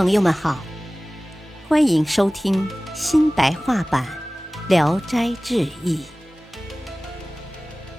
朋友们好，欢迎收听新白话版《聊斋志异》，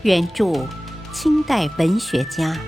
原著清代文学家、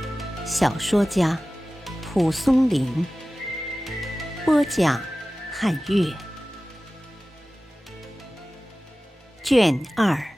小说家蒲松龄，播讲汉乐，卷二，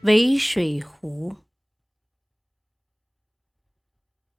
渭水湖。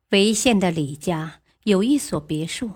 潍县的李家有一所别墅，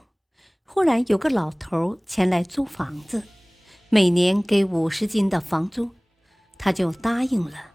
忽然有个老头前来租房子，每年给五十金的房租，他就答应了。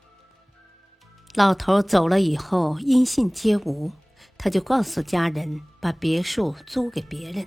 老头走了以后，音信皆无，他就告诉家人把别墅租给别人。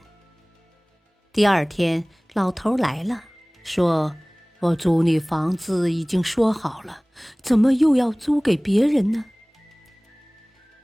第二天，老头来了，说：“我租你房子已经说好了，怎么又要租给别人呢？”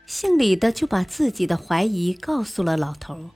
姓李的就把自己的怀疑告诉了老头。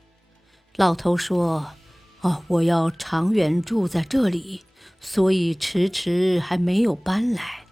老头说：“哦，我要长远住在这里，所以迟迟还没有搬来，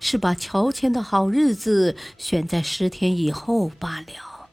是把乔迁的好日子选在十天以后罢了。”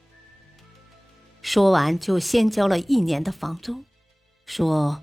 说完，就先交了一年的房租，说：“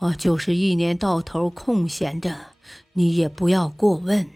我就是一年到头空闲着，你也不要过问。”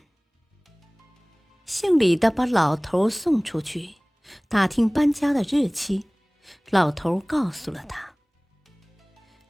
姓李的把老头送出去，打听搬家的日期。老头告诉了他。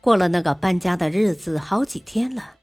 过了那个搬家的日子，好几天了，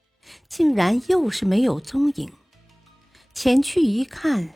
竟然又是没有踪影。前去一看，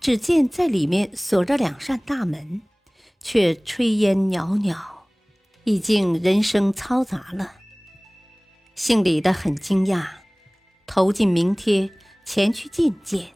只见在里面锁着两扇大门，却炊烟袅袅，已经人声嘈杂了。姓李的很惊讶，投进名帖，前去觐见。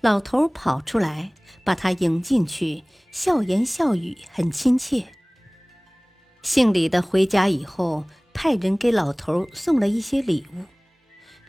老头跑出来，把他迎进去，笑言笑语，很亲切。姓李的回家以后，派人给老头送了一些礼物，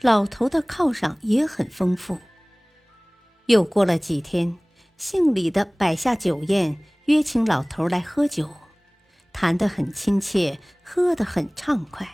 老头的犒赏也很丰富。又过了几天，姓李的摆下酒宴，约请老头来喝酒，谈得很亲切，喝得很畅快。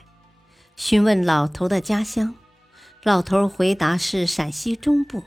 询问老头的家乡，老头回答是陕西中部。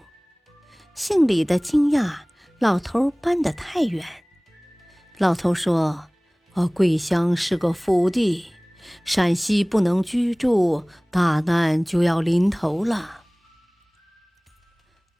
姓李的惊讶，老头搬得太远。老头说：“我桂乡是个福地，陕西不能居住，大难就要临头了。”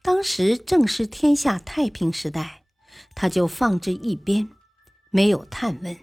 当时正是天下太平时代，他就放置一边，没有探问。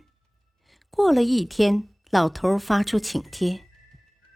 过了一天，老头发出请帖，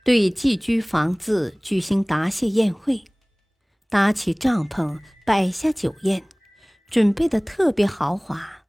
对寄居房子举行答谢宴会。搭起帐篷，摆下酒宴，准备的特别豪华。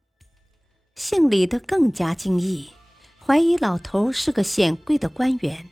姓李的更加惊异，怀疑老头是个显贵的官员。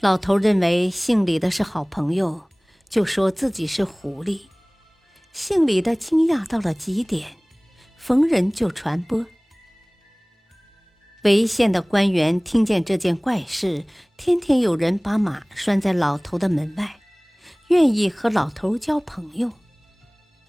老头认为姓李的是好朋友，就说自己是狐狸。姓李的惊讶到了极点，逢人就传播。潍县的官员听见这件怪事，天天有人把马拴在老头的门外。愿意和老头交朋友，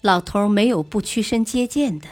老头没有不屈身接见的。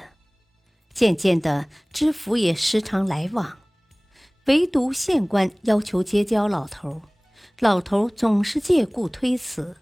渐渐的，知府也时常来往，唯独县官要求结交老头，老头总是借故推辞。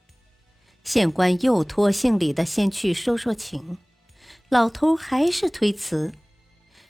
县官又托姓李的先去说说情，老头还是推辞。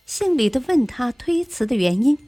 姓李的问他推辞的原因，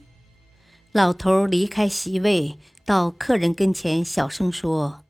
老头离开席位，到客人跟前小声说。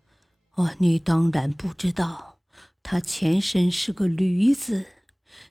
哦，你当然不知道，他前身是个驴子，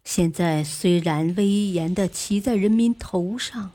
现在虽然威严地骑在人民头上，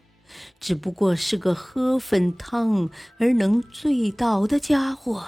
只不过是个喝粉汤而能醉倒的家伙。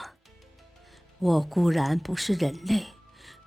我固然不是人类，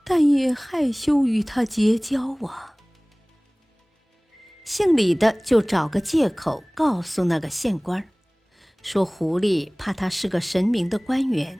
但也害羞与他结交啊。姓李的就找个借口告诉那个县官，说狐狸怕他是个神明的官员。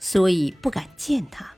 所以不敢见他，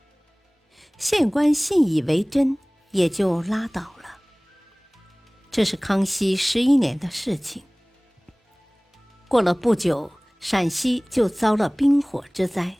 县官信以为真，也就拉倒了。这是康熙十一年的事情。过了不久，陕西就遭了冰火之灾，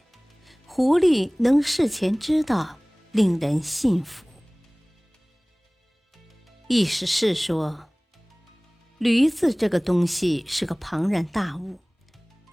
狐狸能事前知道，令人信服。意思是说，驴子这个东西是个庞然大物。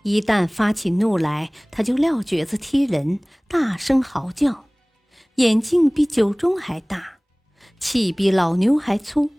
一旦发起怒来，他就撂蹶子踢人，大声嚎叫，眼睛比酒盅还大，气比老牛还粗，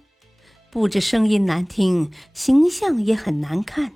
不止声音难听，形象也很难看。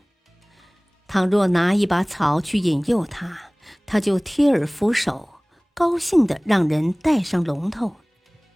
倘若拿一把草去引诱他，他就贴耳俯首，高兴地让人戴上龙头，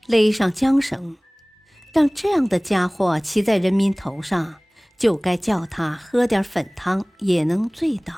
勒上缰绳，让这样的家伙骑在人民头上，就该叫他喝点粉汤也能醉倒。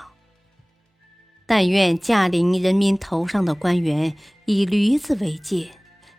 但愿驾临人民头上的官员以驴子为戒，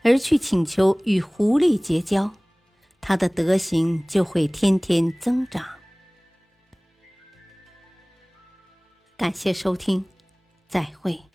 而去请求与狐狸结交，他的德行就会天天增长。感谢收听，再会。